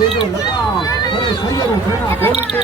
દેજો. લગામ અને સૈયરો પ્રેરણા બોલતે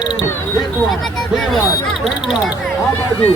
એકવાર બે વાર ત્રણ વાર આ બાજુ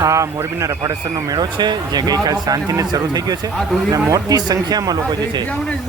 આ મોરબીના રફાડેશ્વરનો મેળો છે જે ગઈકાલ શાંતિને શરૂ થઈ ગયો છે. અને મોટી સંખ્યામાં લોકો જે છે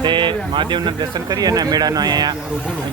તે મહાદેવના દર્શન કરી અને મેળાનો અહીંયા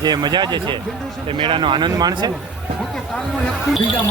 જે મજા જે છે તે મેળાનો આનંદ માણશે.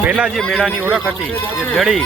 પહેલાં જે મેળાની ઓળખ હતી જે દળી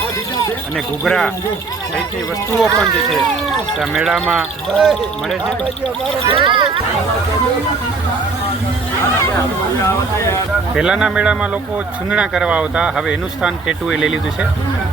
અને ઘૂઘરા સહિતની વસ્તુઓ પણ જે છે, ત્યાં મેળામાં મળે છે. પહેલાંના મેળામાં લોકો છૂંદણા કરવા આવતા, હવે એનું સ્થાન ટેટુએ લઈ લીધું છે.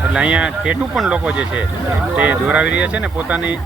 એટલે અહીંયા ટેટુ પણ લોકો જે છે, તે દોરાવી રહ્યા છે ને પોતાની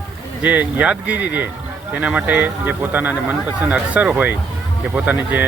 જે યાદગીરી રહે, તેના માટે જે પોતાના જે મનપસંદ અક્ષર હોય, કે પોતાની જે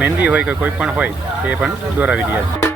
મહેંદી હોય કે કોઈ પણ હોય, તે પણ દોરાવી રહ્યા છે.